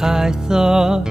I thought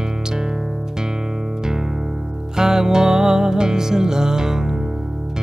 I was alone,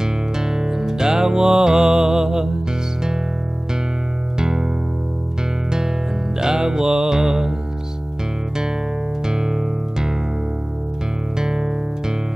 and I was, and I was.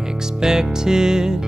Expected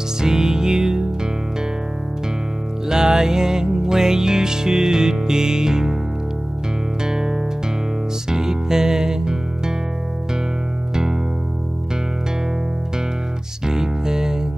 to see you lying where you should be, sleeping, sleeping.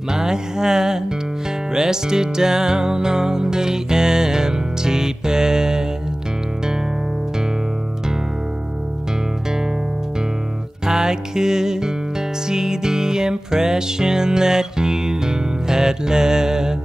My hand rested down on the I could see the impression that you had left.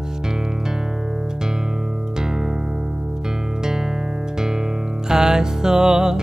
I thought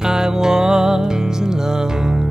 I was alone,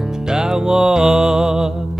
and I was.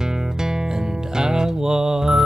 and I was